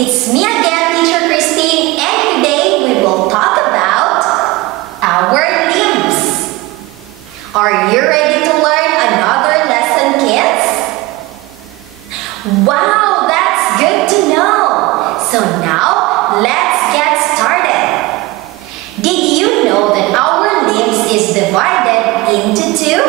It's me again, Teacher Christine, and today we will talk about our limbs. Are you ready to learn another lesson, kids? Wow, that's good to know. So now, let's get started. Did you know that our limbs is divided into two?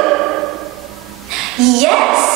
Yes,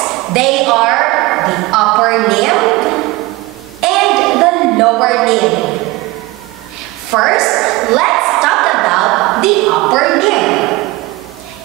First, let's talk about the upper limb.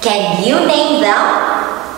Can you name them?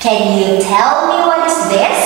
Can you tell me what is this?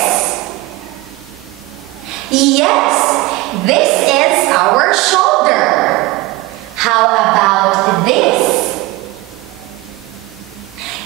Yes, this is our shoulder. How about this?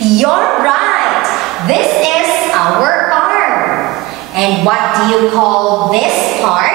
You're right. This is our arm. And what do you call this part?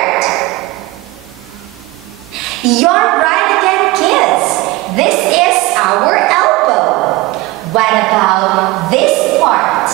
You're right again, kids. This is our elbow. What about this part?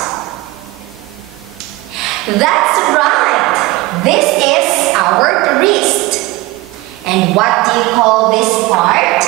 That's right. This is our wrist. And what do you call this part?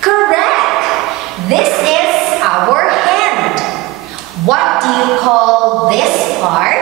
Correct. This is our hand. What do you call this part?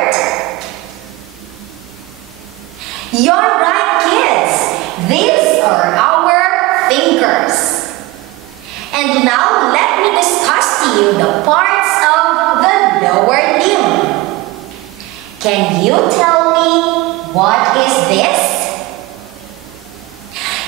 You're right, kids. These are our fingers. And now let me discuss to you the parts of the lower limb. Can you tell me what is this?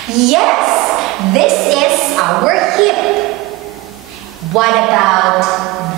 Yes, this is our hip. What about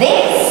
this?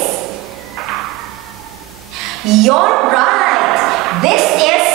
You're right. This is.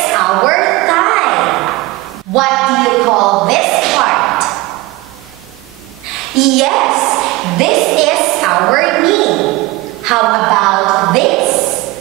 What do you call this part? Yes, this is our knee. How about this?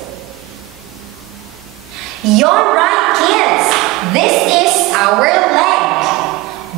You're right, kids. This is our leg.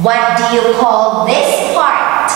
What do you call this part?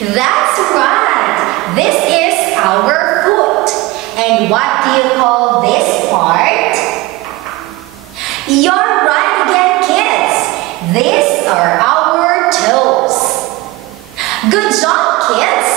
That's right. This is our foot. And what do you You're right again, kids. These are our toes. Good job, kids.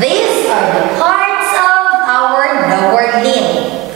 These are the parts of our lower limb.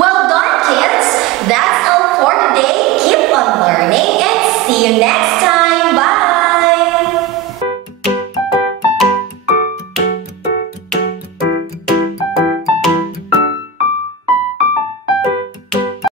Well done, kids. That's all for today. Keep on learning and see you next time.